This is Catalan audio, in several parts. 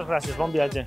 Moltes gràcies, bon viatge.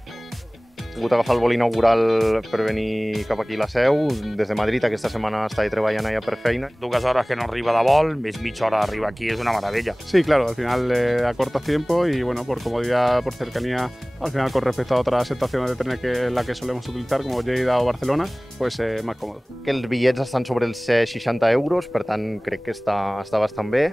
He hagut d'agafar el vol inaugural per venir cap aquí a la seu. Des de Madrid aquesta setmana estava treballant allà per feina. Dues hores que no arriba de vol, més mitja hora arriba aquí, és una meravella. Sí, claro, al final eh, acortas tiempo y bueno, por comodidad, por cercanía, al final con respecto a otras estaciones de trenes que la que solemos utilizar, como Lleida o Barcelona, pues eh, más cómodo. Que els bitllets estan sobre els eh, 60 euros, per tant crec que està, està bastant bé.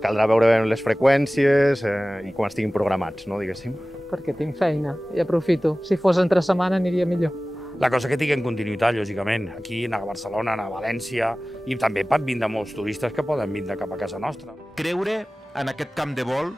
Caldrà veure les freqüències eh, i quan estiguin programats, no, diguéssim. Perquè tinc feina i aprofito. Si fos entre setmana aniria millor. La cosa que tingui en continuïtat, lògicament. Aquí, anar a Barcelona, anar a València, i també pot vindre molts turistes que poden vindre cap a casa nostra. creure en aquest camp de vol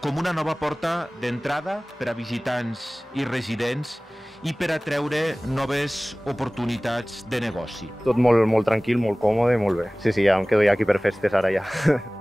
com una nova porta d'entrada per a visitants i residents i per atreure noves oportunitats de negoci. Tot molt, molt tranquil, molt còmode, molt bé. Sí, sí, ja em quedo ja aquí per festes ara ja.